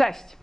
Cześć!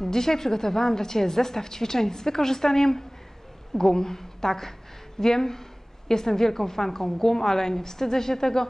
Dzisiaj przygotowałam dla Ciebie zestaw ćwiczeń z wykorzystaniem gum. Tak, wiem, jestem wielką fanką gum, ale nie wstydzę się tego.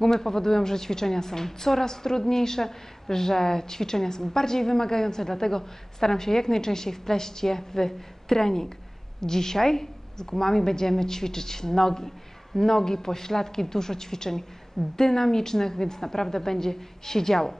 Gumy powodują, że ćwiczenia są coraz trudniejsze, że ćwiczenia są bardziej wymagające, dlatego staram się jak najczęściej wpleść je w trening. Dzisiaj z gumami będziemy ćwiczyć nogi. Nogi, pośladki, dużo ćwiczeń dynamicznych, więc naprawdę będzie się działo.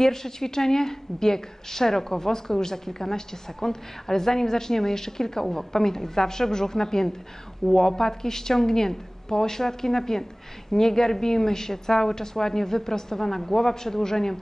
Pierwsze ćwiczenie, bieg szeroko, wąsko już za kilkanaście sekund, ale zanim zaczniemy, jeszcze kilka uwag. Pamiętaj, zawsze brzuch napięty, łopatki ściągnięte, pośladki napięte. Nie garbimy się, cały czas ładnie wyprostowana głowa przedłużeniem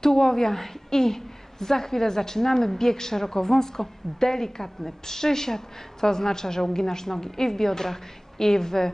tułowia i za chwilę zaczynamy bieg szeroko, wąsko, delikatny przysiad, co oznacza, że uginasz nogi i w biodrach, i w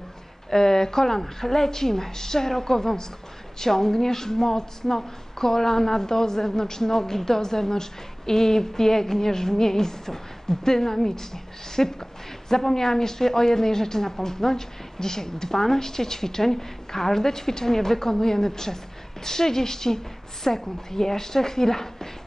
kolanach. Lecimy szeroko, wąsko. Ciągniesz mocno kolana do zewnątrz, nogi do zewnątrz i biegniesz w miejscu dynamicznie, szybko. Zapomniałam jeszcze o jednej rzeczy napomknąć. Dzisiaj 12 ćwiczeń. Każde ćwiczenie wykonujemy przez 30 sekund. Jeszcze chwila.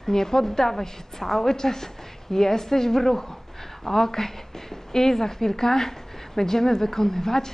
Nie poddawaj się. Cały czas jesteś w ruchu. Ok. I za chwilkę będziemy wykonywać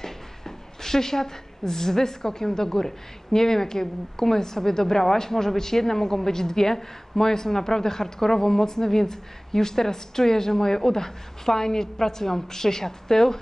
przysiad z wyskokiem do góry. Nie wiem, jakie gumy sobie dobrałaś. Może być jedna, mogą być dwie. Moje są naprawdę hardkorowo mocne, więc już teraz czuję, że moje uda fajnie pracują. Przysiad tył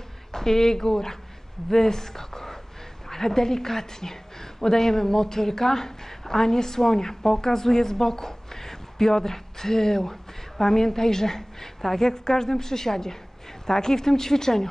i góra. Wyskok. Ale delikatnie. Udajemy motylka, a nie słonia. Pokazuję z boku. Biodra, tył. Pamiętaj, że tak jak w każdym przysiadzie, tak i w tym ćwiczeniu,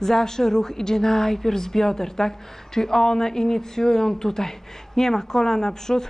zawsze ruch idzie najpierw z bioder, tak? Czyli one inicjują tutaj. Nie ma kola naprzód,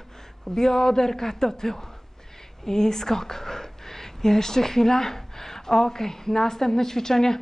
bioderka do tyłu. I skok. Jeszcze chwila. Ok, następne ćwiczenie.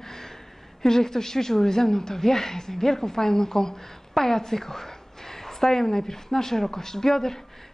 Jeżeli ktoś ćwiczył już ze mną, to wie, jestem wielką fanką pajacyków. Stajemy najpierw na szerokość bioder,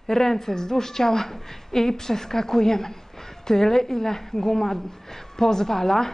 ręce wzdłuż ciała i przeskakujemy. Tyle, ile guma pozwala.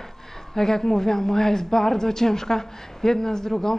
Tak jak mówiłam, moja jest bardzo ciężka, jedna z drugą.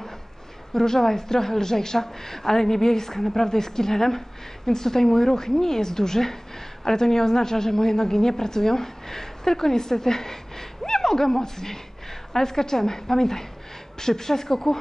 Różowa jest trochę lżejsza, ale niebieska naprawdę jest killerem, więc tutaj mój ruch nie jest duży, ale to nie oznacza, że moje nogi nie pracują, tylko niestety nie mogę mocniej. Ale skaczemy. Pamiętaj, przy przeskoku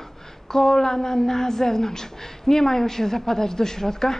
kolana na zewnątrz. Nie mają się zapadać do środka.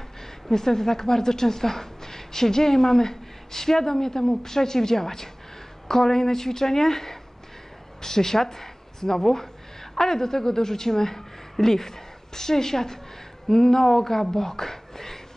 Niestety tak bardzo często się dzieje. Mamy świadomie temu przeciwdziałać. Kolejne ćwiczenie. Przysiad. Znowu. Ale do tego dorzucimy lift. Przysiad, noga, bok.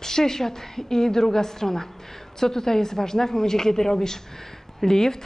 Przysiad i druga strona. Co tutaj jest ważne? W momencie, kiedy robisz lift,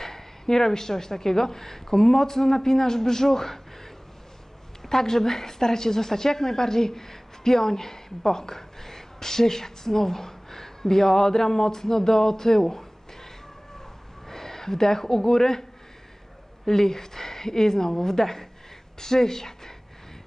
nie robisz czegoś takiego, tylko mocno napinasz brzuch, tak żeby starać się zostać jak najbardziej w pionie, bok. Przysiad znowu. Biodra mocno do tyłu. Wdech u góry, lift i znowu wdech, przysiad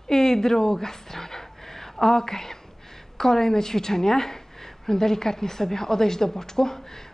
i druga strona. Ok, kolejne ćwiczenie. Delikatnie sobie odejść do boczku.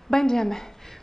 Będziemy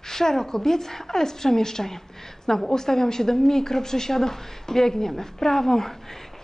szeroko biec, ale z przemieszczeniem. Znowu ustawiamy się do mikroprzysiadu, biegniemy w prawą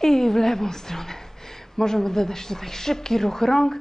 i w lewą stronę. Możemy dodać tutaj szybki ruch rąk.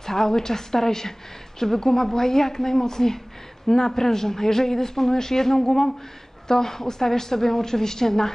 Cały czas staraj się, żeby guma była jak najmocniej naprężona. Jeżeli dysponujesz jedną gumą, to ustawiasz sobie ją oczywiście na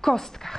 kostkach.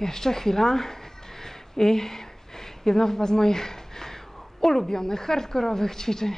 Jeszcze chwila. I jedno chyba z moich ulubionych, hardkorowych ćwiczeń,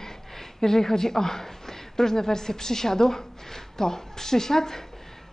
jeżeli chodzi o różne wersje przysiadu, to przysiad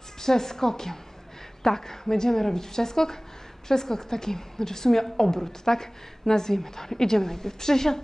z przeskokiem. Tak, będziemy robić przeskok. Przeskok taki, znaczy w sumie obrót, tak? Nazwijmy to. Idziemy najpierw przysiad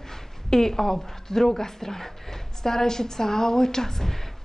i obrót. Druga strona. Staraj się cały czas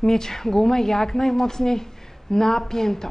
mieć gumę jak najmocniej napiętą.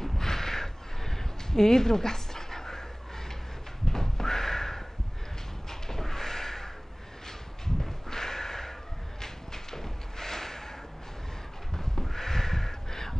I druga strona.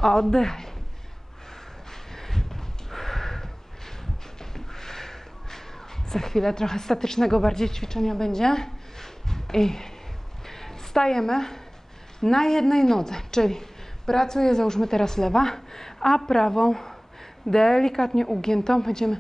Oddech. Za chwilę trochę statycznego bardziej ćwiczenia będzie. I stajemy na jednej nodze, czyli pracuję, załóżmy teraz lewa, a prawą delikatnie ugiętą będziemy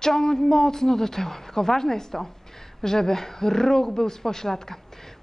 ciągnąć mocno do tyłu. Tylko ważne jest to, żeby ruch był z pośladka.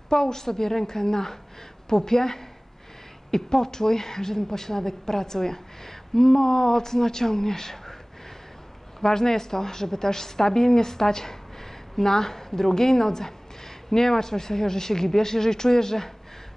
Połóż sobie rękę na pupie i poczuj, że ten pośladek pracuje. Mocno ciągniesz. Ważne jest to, żeby też stabilnie stać na drugiej nodze. Nie ma czegoś takiego, że się gibiesz. Jeżeli czujesz, że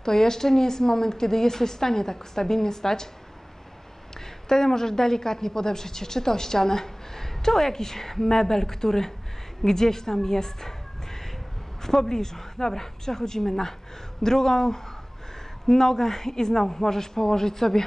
to jeszcze nie jest moment, kiedy jesteś w stanie tak stabilnie stać, wtedy możesz delikatnie podeprzeć się, czy to o ścianę, czy o jakiś mebel, który gdzieś tam jest w pobliżu. Dobra, przechodzimy na drugą nogę i znowu możesz położyć sobie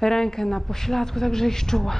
rękę na pośladku, tak żebyś czuła.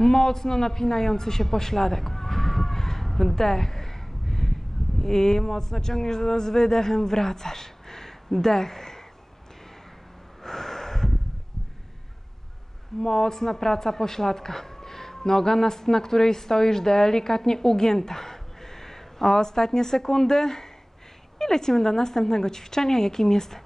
Mocno napinający się pośladek. Wdech. I mocno ciągniesz do z wydechem, wracasz. Dech. Mocna praca pośladka. Noga, na, na której stoisz, delikatnie ugięta. Ostatnie sekundy i lecimy do następnego ćwiczenia, jakim jest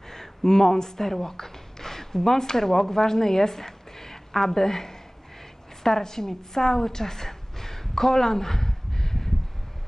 Monster Walk. W Monster Walk ważne jest, aby starać się mieć cały czas kolana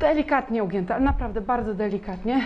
delikatnie ugięte, ale naprawdę bardzo delikatnie,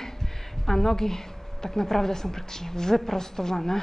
a nogi tak naprawdę są praktycznie wyprostowane.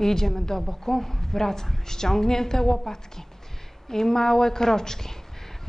I idziemy do boku, wracamy, ściągnięte łopatki i małe kroczki.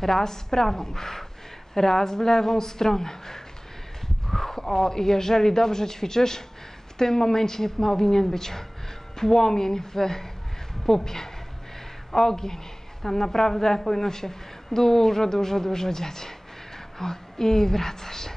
Raz w prawą, raz w lewą stronę. O, jeżeli dobrze ćwiczysz, w tym momencie powinien być płomień w pupie. Ogień. Tam naprawdę powinno się dużo, dużo, dużo dziać. O, I wracasz.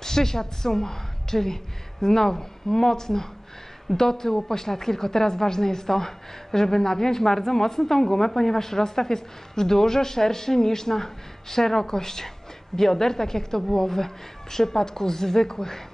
Przysiad sumo, czyli znowu mocno do tyłu pośladki, tylko teraz ważne jest to, żeby napiąć bardzo mocno tą gumę, ponieważ rozstaw jest już dużo szerszy niż na szerokość bioder, tak jak to było w przypadku zwykłych,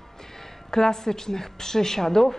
klasycznych przysiadów.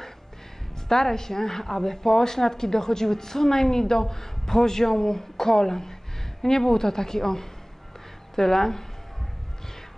Staraj się, aby pośladki dochodziły co najmniej do poziomu kolan. Nie był to taki o tyle.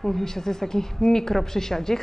Mówimy się, to jest taki mikro przysiadzik,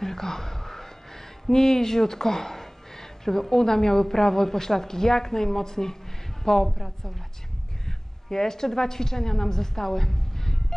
tylko niziutko, żeby uda miały prawo i pośladki jak najmocniej popracować. Jeszcze dwa ćwiczenia nam zostały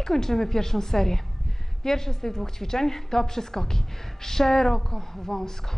i kończymy pierwszą serię. Pierwsze z tych dwóch ćwiczeń to przyskoki. Szeroko, wąsko.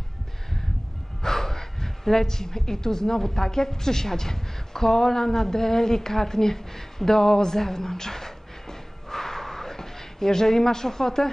Lecimy i tu znowu tak jak w przysiadzie. Kolana delikatnie do zewnątrz. Jeżeli masz ochotę,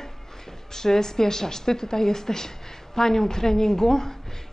przyspieszasz. Ty tutaj jesteś panią treningu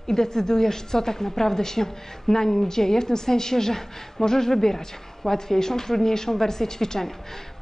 i decydujesz, co tak naprawdę się na nim dzieje, w tym sensie, że możesz wybierać łatwiejszą, trudniejszą wersję ćwiczenia.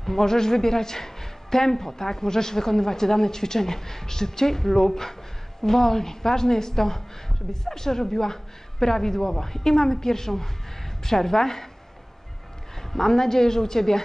Możesz wybierać tempo, tak? Możesz wykonywać dane ćwiczenie szybciej lub wolniej. Ważne jest to, żebyś zawsze robiła prawidłowo. I mamy pierwszą przerwę. Mam nadzieję, że u Ciebie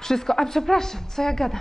wszystko. A przepraszam, co ja gadam?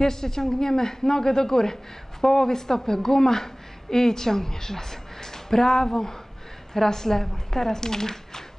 Jeszcze ciągniemy nogę do góry. W połowie stopy guma i ciągniesz raz prawą, raz lewą. Teraz mamy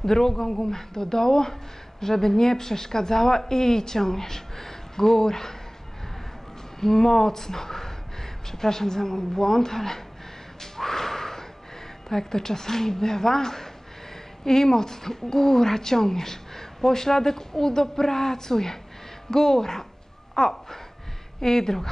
drugą gumę do dołu, żeby nie przeszkadzała i ciągniesz. Góra. Mocno. Przepraszam za mój błąd, ale tak to czasami bywa. I mocno. Góra ciągniesz. Pośladek udopracuje. Góra. Up. I druga.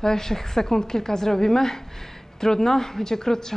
To jeszcze sekund kilka zrobimy. Trudno, będzie krótsza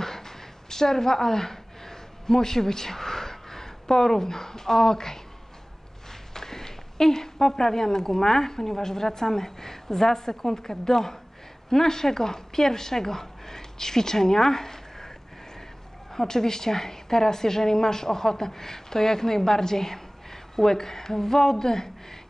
przerwa, ale musi być porówno. Ok. I poprawiamy gumę, ponieważ wracamy za sekundkę do naszego pierwszego ćwiczenia. Oczywiście teraz, jeżeli masz ochotę, to jak najbardziej łyk wody.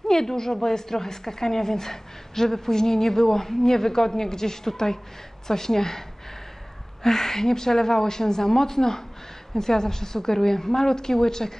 Niedużo, bo jest trochę skakania, więc żeby później nie było niewygodnie gdzieś tutaj coś nie, nie przelewało się za mocno. Więc ja zawsze sugeruję malutki łyczek,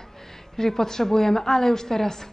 jeżeli potrzebujemy, ale już teraz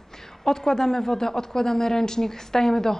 odkładamy wodę, odkładamy ręcznik, stajemy do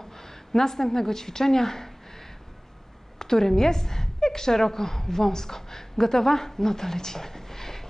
następnego ćwiczenia, którym jest bieg szeroko, wąsko. Gotowa? No to lecimy.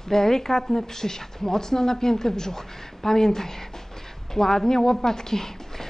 Delikatny przysiad, mocno napięty brzuch. Pamiętaj, ładnie łopatki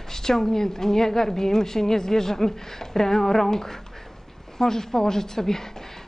ściągnięte, nie garbimy się, nie zwierzamy rąk. Możesz położyć sobie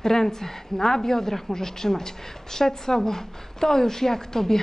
ręce na biodrach, możesz trzymać przed sobą. To już jak Tobie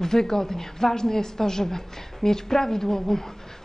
wygodnie. Ważne jest to, żeby mieć prawidłową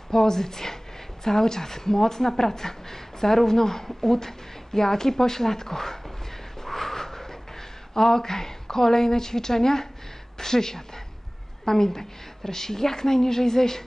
pozycję. Cały czas mocna praca, zarówno ud, jak i pośladków. Ok, kolejne ćwiczenie, przysiad. Pamiętaj, teraz się jak najniżej zejść,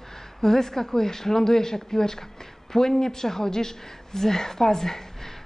wyskakujesz, lądujesz jak piłeczka. Płynnie przechodzisz z fazy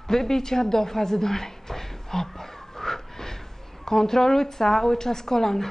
wybicia do fazy dolnej. Hop. Kontroluj cały czas kolana.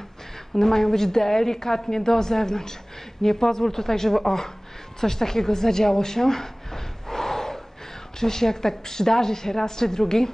One mają być delikatnie do zewnątrz. Nie pozwól tutaj, żeby o, coś takiego zadziało się. Oczywiście jak tak przydarzy się raz czy drugi,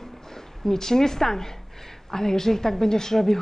nic się nie stanie. Ale jeżeli tak będziesz robił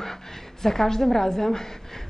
za każdym razem,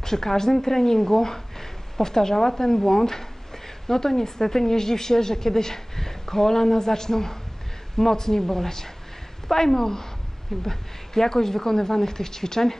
przy każdym treningu, powtarzała ten błąd, no to niestety nie zdziw się, że kiedyś kolana zaczną mocniej boleć. Dbajmy o jakość wykonywanych tych ćwiczeń,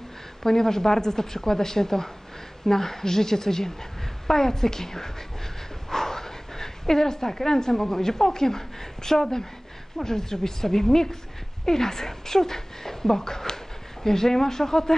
ponieważ bardzo to przekłada się to na życie codzienne. Pajacyki. I teraz tak, ręce mogą iść bokiem, przodem. Możesz zrobić sobie miks i raz przód, bok. Jeżeli masz ochotę,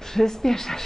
przyspieszasz.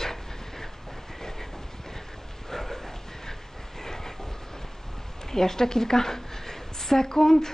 Jeszcze kilka sekund.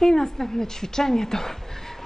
I następne ćwiczenie to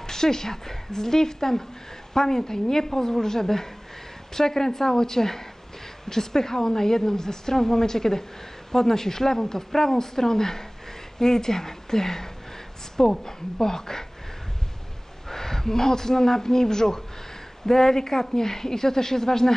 przysiad z liftem. Pamiętaj, nie pozwól, żeby przekręcało cię, czy spychało na jedną ze stron. W momencie, kiedy podnosisz lewą, to w prawą stronę. I idziemy. Ty, spód, bok. Mocno napnij brzuch. Delikatnie. I to też jest ważne.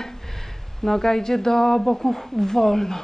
Noga idzie do boku wolno.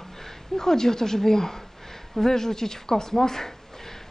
Nie chodzi o to, żeby ją wyrzucić w kosmos,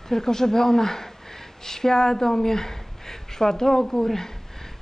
tylko żeby ona świadomie szła do góry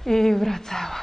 i wracała.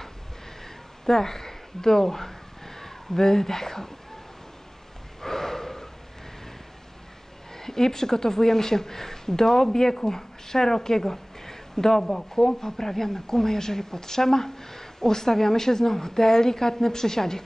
Dech, dół, wydech. I przygotowujemy się do biegu szerokiego do boku. Poprawiamy gumę, jeżeli potrzeba. Ustawiamy się znowu, delikatny przysiadzik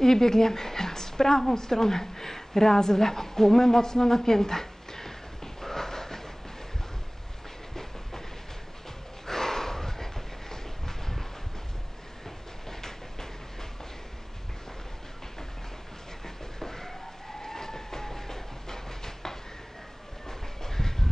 i biegniemy raz w prawą stronę, raz w lewą. Gumy mocno napięte.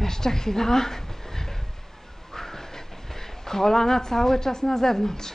Jeszcze chwila. Kolana cały czas na zewnątrz.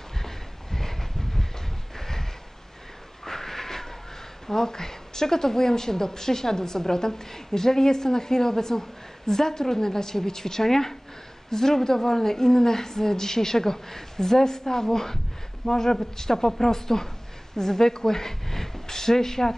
Ok, przygotowujemy się do przysiadu z obrotem. Jeżeli jest to na chwilę obecną za trudne dla Ciebie ćwiczenie, zrób dowolne inne z dzisiejszego zestawu. Może być to po prostu zwykły przysiad.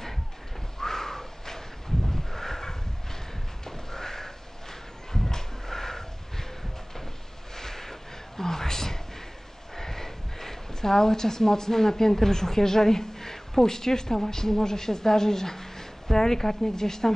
O właśnie. Cały czas mocno napięty brzuch. Jeżeli puścisz, to właśnie może się zdarzyć, że delikatnie gdzieś tam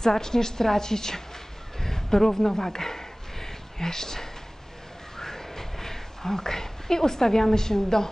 zaczniesz tracić równowagę. Jeszcze. Ok. I ustawiamy się do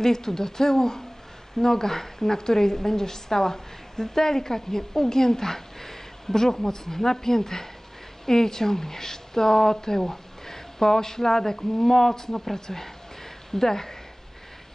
liftu do tyłu. Noga, na której będziesz stała, jest delikatnie ugięta. Brzuch mocno napięty i ciągniesz do tyłu. Pośladek mocno pracuje. Dech.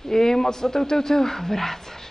I mocno tył, tył, tył. Wracasz.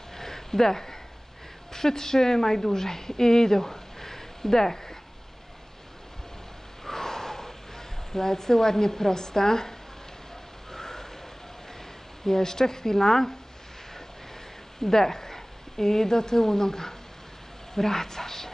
Dech. Przytrzymaj dłużej. I dół. Dech. Plecy ładnie proste. Jeszcze chwila. Dech. I do tyłu noga. Wracasz.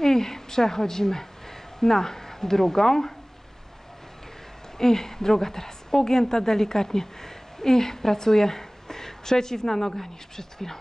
I przechodzimy na drugą. I druga teraz ugięta delikatnie. I pracuje przeciwna noga niż przed chwilą.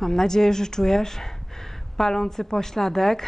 Mam nadzieję, że czujesz palący pośladek.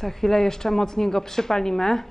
Za chwilę jeszcze mocniej go przypalimy,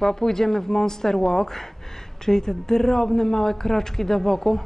bo pójdziemy w Monster Walk, czyli te drobne, małe kroczki do boku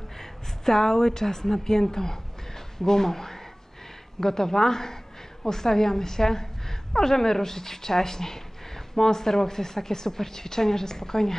z cały czas napiętą gumą. Gotowa? Ustawiamy się. Możemy ruszyć wcześniej. Monster Walk to jest takie super ćwiczenie, że spokojnie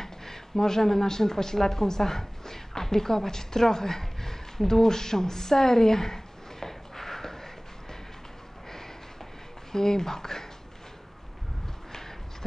możemy naszym pośladkom zaaplikować trochę dłuższą serię. I bok.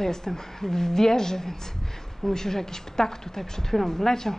Tutaj jestem w wieży, więc myślę, że jakiś ptak tutaj przed chwilą wleciał,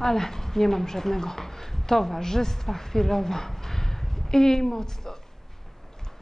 ale nie mam żadnego towarzystwa chwilowo. I mocno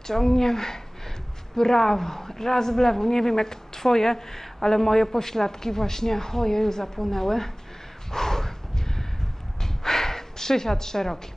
ciągniemy w prawo, raz w lewo. Nie wiem jak twoje, ale moje pośladki właśnie ojeju zapłonęły. Uff. Przysiad szeroki.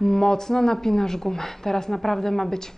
Mocno napinasz gumę. Teraz naprawdę ma być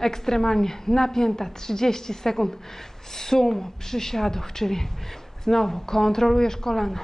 ekstremalnie napięta. 30 sekund sumo przysiadów, czyli znowu kontrolujesz kolana,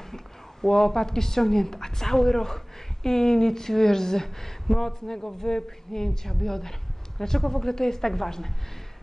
łopatki ściągnięte, a cały ruch inicjujesz z mocnego wypchnięcia bioder. Dlaczego w ogóle to jest tak ważne?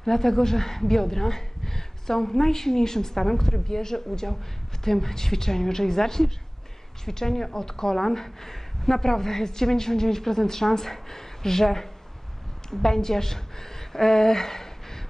Dlatego, że biodra są najsilniejszym stawem, który bierze udział w tym ćwiczeniu. Jeżeli zaczniesz ćwiczenie od kolan, naprawdę jest 99% szans, że będziesz,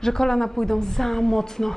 że kolana pójdą za mocno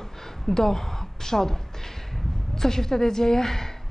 do przodu. Co się wtedy dzieje?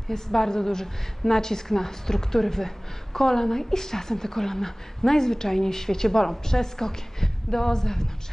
Jest bardzo duży nacisk na struktury w kolanach i z czasem te kolana najzwyczajniej w świecie bolą. Przeskoki do zewnątrz.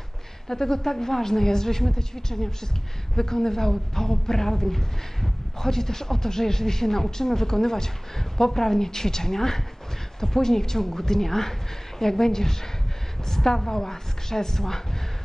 Dlatego tak ważne jest, żebyśmy te ćwiczenia wszystkie wykonywały poprawnie. Chodzi też o to, że jeżeli się nauczymy wykonywać poprawnie ćwiczenia, to później w ciągu dnia, jak będziesz stawała z krzesła,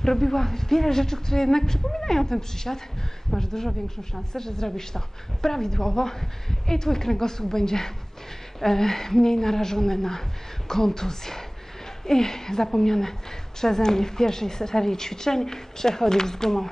robiła wiele rzeczy, które jednak przypominają ten przysiad, masz dużo większą szansę, że zrobisz to prawidłowo i twój kręgosłup będzie e, mniej narażony na kontuzję. I zapomniane przeze mnie w pierwszej serii ćwiczeń przechodzisz z gumą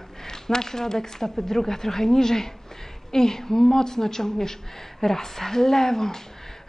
na środek stopy, druga trochę niżej i mocno ciągniesz raz lewą,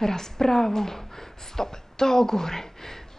raz prawą stopę do góry.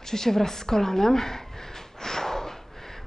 Oczywiście wraz z kolanem.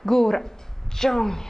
Góra, ciągnij.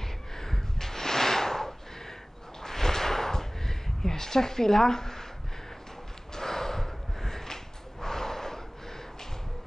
Jeszcze chwila.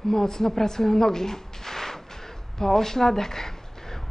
Mocno pracują nogi. Pośladek.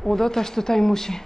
Udo też tutaj musi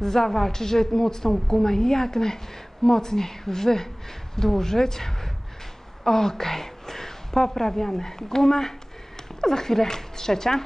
zawalczyć, żeby móc tą gumę jak najmocniej wydłużyć. Ok. Poprawiamy gumę. A za chwilę trzecia.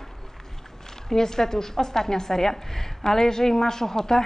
Niestety już ostatnia seria, ale jeżeli masz ochotę,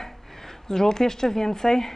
zrób jeszcze więcej.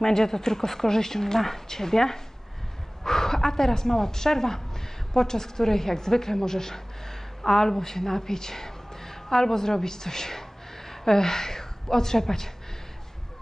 Będzie to tylko z korzyścią dla Ciebie. A teraz mała przerwa, podczas której jak zwykle możesz albo się napić, albo zrobić coś, e, otrzepać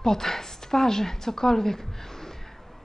pot z twarzy, cokolwiek.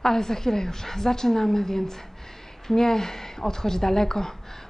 Ale za chwilę już zaczynamy, więc nie odchodź daleko,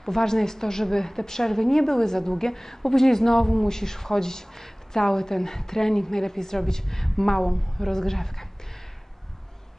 bo ważne jest to, żeby te przerwy nie były za długie, bo później znowu musisz wchodzić w cały ten trening. Najlepiej zrobić małą rozgrzewkę.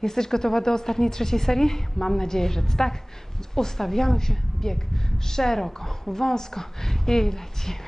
Jesteś gotowa do ostatniej, trzeciej serii? Mam nadzieję, że tak. Więc ustawiamy się, bieg szeroko, wąsko i lecimy.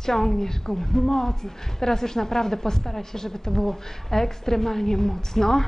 Ciągniesz gumę mocno. Teraz już naprawdę postaraj się, żeby to było ekstremalnie mocno,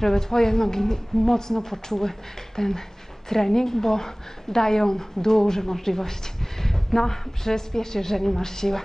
żeby Twoje nogi mocno poczuły ten trening, bo dają duże możliwości. No, przyspiesz, jeżeli masz siłę.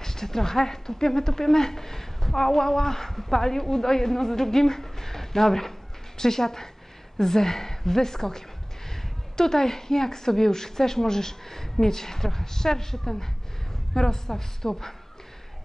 Jeszcze trochę. Tupiemy, tupiemy. Ała, ała. Pali udo jedno z drugim. Dobra. Przysiad z wyskokiem. Tutaj, jak sobie już chcesz, możesz mieć trochę szerszy ten rozstaw stóp.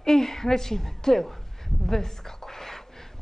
I lecimy. Tył. Wyskok.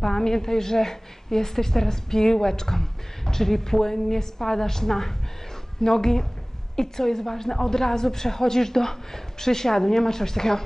Pamiętaj, że jesteś teraz piłeczką, czyli płynnie spadasz na nogi i co jest ważne, od razu przechodzisz do przysiadu. Nie ma czegoś takiego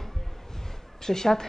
przysiad,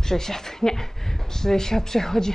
przysiad, nie. Przysiad przechodzi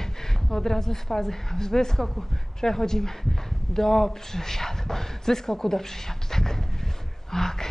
od razu z fazy z wyskoku przechodzimy do przysiadu. Z wyskoku do przysiadu, tak. Ok.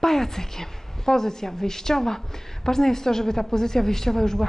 Pajacykiem. Pozycja wyjściowa. Ważne jest to, żeby ta pozycja wyjściowa już była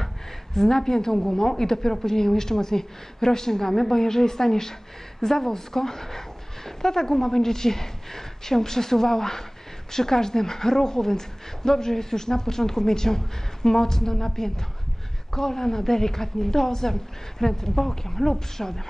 z napiętą gumą i dopiero później ją jeszcze mocniej rozciągamy, bo jeżeli staniesz za wąsko, to ta guma będzie Ci się przesuwała przy każdym ruchu, więc dobrze jest już na początku mieć ją mocno napiętą. Kolana delikatnie do zewnątrz, ręce bokiem lub przodem.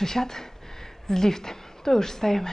Przysiad z liftem. Tu już stajemy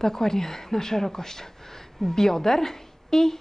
dokładnie na szerokość bioder i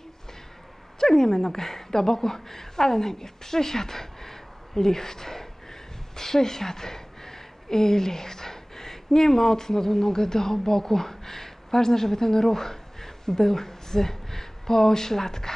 ciągniemy nogę do boku, ale najpierw przysiad, lift, przysiad i lift. Nie mocno tą nogę do boku. Ważne, żeby ten ruch był z pośladka.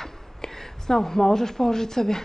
Znowu możesz położyć sobie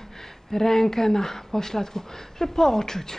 rękę na pośladku, żeby poczuć,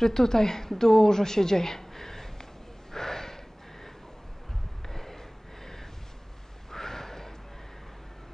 że tutaj dużo się dzieje.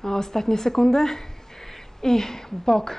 Ostatnie sekundy i bok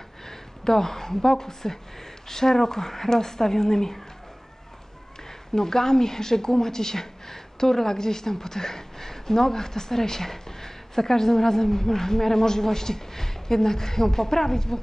do boku z szeroko rozstawionymi nogami, że guma ci się turla gdzieś tam po tych nogach, to staraj się za każdym razem w miarę możliwości jednak ją poprawić, bo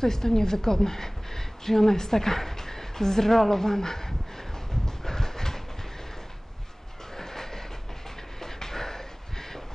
tu jest to niewygodne, że ona jest taka zrolowana.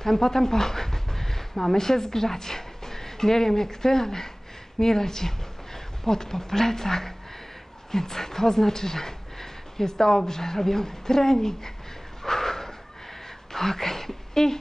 Tempo, tempo. Mamy się zgrzać. Nie wiem jak ty, ale mi leci pod po plecach, więc to znaczy, że jest dobrze robiony trening. Ok. I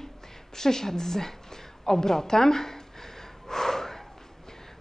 przysiad z obrotem.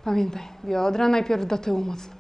Pamiętaj, biodra najpierw do tyłu mocno.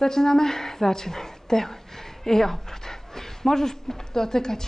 Zaczynamy? Zaczynamy. Tył i obrót. Możesz dotykać,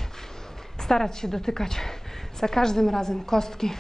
starać się dotykać za każdym razem kostki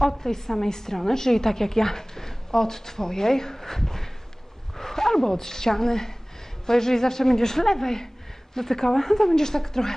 od tej samej strony, czyli tak jak ja od Twojej albo od ściany, bo jeżeli zawsze będziesz lewej dotykała, no to będziesz tak trochę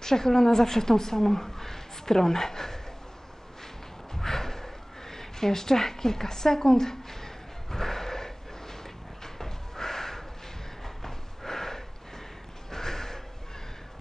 przechylona zawsze w tą samą stronę. Jeszcze kilka sekund.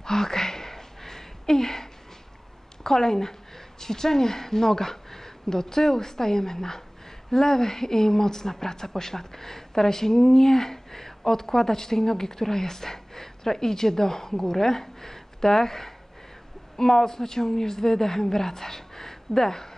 Ok. I kolejne ćwiczenie. Noga do tyłu. Stajemy na lewej i mocna praca pośladka. Staraj się nie odkładać tej nogi, która jest, która idzie do góry. Wdech. Mocno ciągniesz z wydechem, wracasz. Wdech.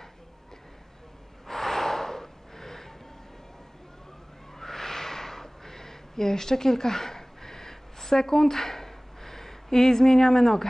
Jeszcze kilka sekund i zmieniamy nogę.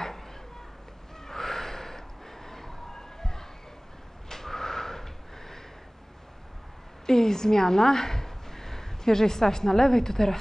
I zmiana. Jeżeli stałeś na lewej, to teraz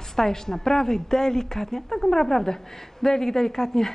stajesz na prawej, delikatnie, tak naprawdę, delik, delikatnie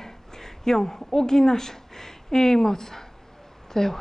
ją uginasz i mocno tył.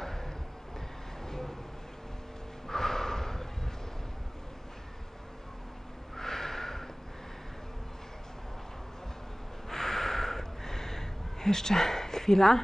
Jeszcze chwila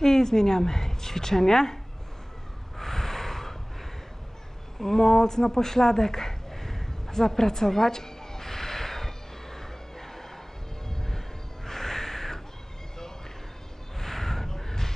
i zmieniamy ćwiczenie. Mocno pośladek zapracować.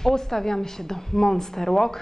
Ustawiamy się do Monster Walk.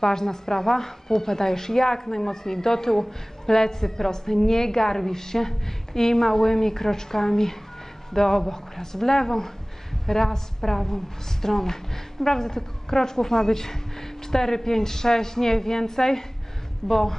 Ważna sprawa, pupę dajesz jak najmocniej do tyłu, plecy proste, nie garbisz się i małymi kroczkami do boku. Raz w lewą, raz w prawą stronę. Naprawdę tych kroczków ma być 4, 5, 6, nie więcej, bo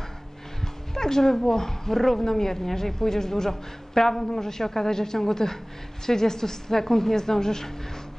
tak, żeby było równomiernie. Jeżeli pójdziesz dużo prawą, to może się okazać, że w ciągu tych 30 sekund nie zdążysz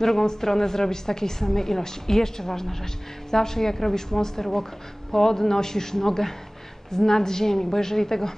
drugą stronę zrobić takiej samej ilości. I jeszcze ważna rzecz. Zawsze jak robisz monster walk, podnosisz nogę z nad ziemi, bo jeżeli tego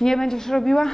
nie będziesz robiła,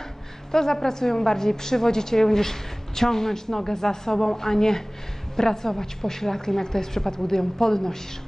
to zapracują bardziej przywodziciele, będziesz ciągnąć nogę za sobą, a nie pracować pośladkiem, jak to jest w przypadku, gdy ją podnosisz.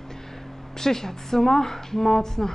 Przysiad sumo, mocno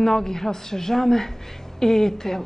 nogi rozszerzamy i tył.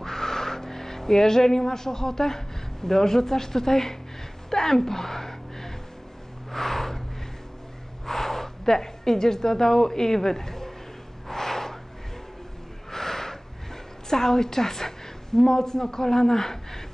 Jeżeli masz ochotę, dorzucasz tutaj tempo. Dech. Idziesz do dołu i wydech. Cały czas mocno kolana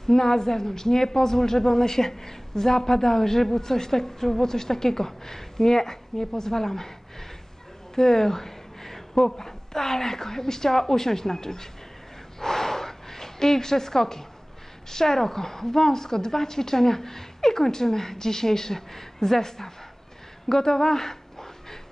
na zewnątrz. Nie pozwól, żeby one się zapadały, żeby było coś, tak, żeby było coś takiego. Nie, nie pozwalamy. Tył, pupa, daleko, jakbyś chciała usiąść na czymś. I przeskoki. Szeroko, wąsko, dwa ćwiczenia i kończymy dzisiejszy zestaw. Gotowa?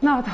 No dobra.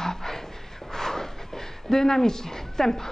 Dynamicznie, tempo,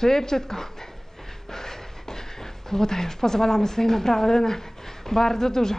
szybciutko. Tutaj już pozwalamy sobie naprawdę na bardzo dużo.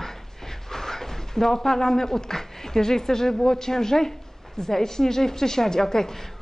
Dopalamy łódkę. Jeżeli chcesz, żeby było ciężej, zejdź niżej w przysiadzie, ok?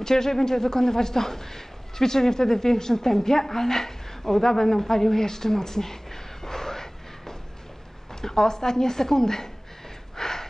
Ciężej będzie wykonywać to ćwiczenie wtedy w większym tempie, ale uda będą paliły jeszcze mocniej. Ostatnie sekundy.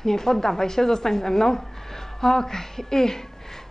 Nie poddawaj się, zostań ze mną. Ok, i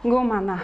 guma na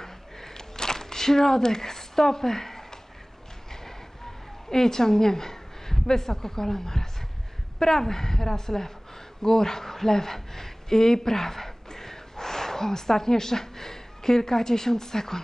środek stopy. I ciągniemy wysoko kolano raz. Prawe, raz lewo, góra, lewe i prawe. Ostatnie jeszcze kilkadziesiąt sekund.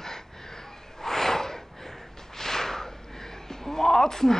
Mocno.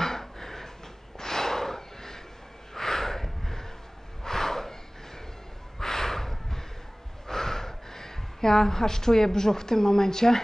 Ja aż czuję brzuch w tym momencie,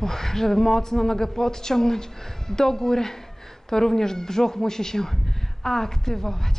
bo żeby mocno nogę podciągnąć do góry, to również brzuch musi się aktywować.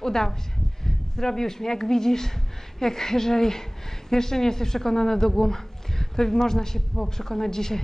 Udało się. Zrobiłyśmy. Jak widzisz, jak jeżeli jeszcze nie jesteś przekonany do gum, to można się przekonać dzisiaj,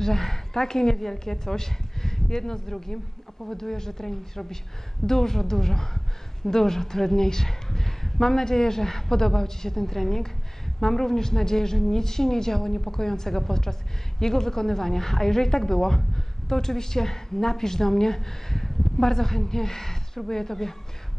że takie niewielkie coś, jedno z drugim, powoduje, że trening robi dużo, dużo, dużo trudniejszy. Mam nadzieję, że podobał Ci się ten trening. Mam również nadzieję, że nic się nie działo niepokojącego podczas jego wykonywania. A jeżeli tak było, to oczywiście napisz do mnie. Bardzo chętnie spróbuję Tobie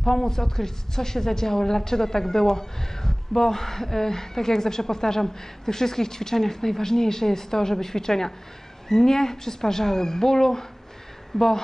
pomóc odkryć, co się zadziało, dlaczego tak było, bo e, tak jak zawsze powtarzam, w tych wszystkich ćwiczeniach najważniejsze jest to, żeby ćwiczenia nie przysparzały bólu, bo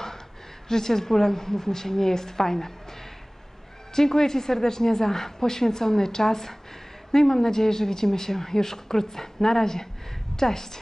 życie z bólem, mówmy się, nie jest fajne. Dziękuję Ci serdecznie za poświęcony czas. No i mam nadzieję, że widzimy się już wkrótce. Na razie. Cześć.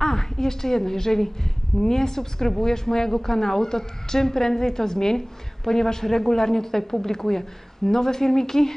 A, i jeszcze jedno, jeżeli nie subskrybujesz mojego kanału, to czym prędzej to zmień, ponieważ regularnie tutaj publikuję nowe filmiki,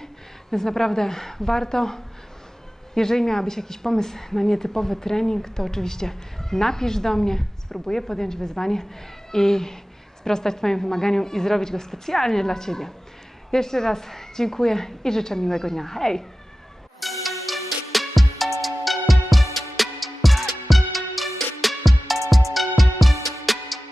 więc naprawdę warto. Jeżeli miałabyś jakiś pomysł na nietypowy trening, to oczywiście napisz do mnie, spróbuję podjąć wyzwanie i sprostać Twoim wymaganiom i zrobić go specjalnie dla Ciebie. Jeszcze raz dziękuję i życzę miłego dnia. Hej!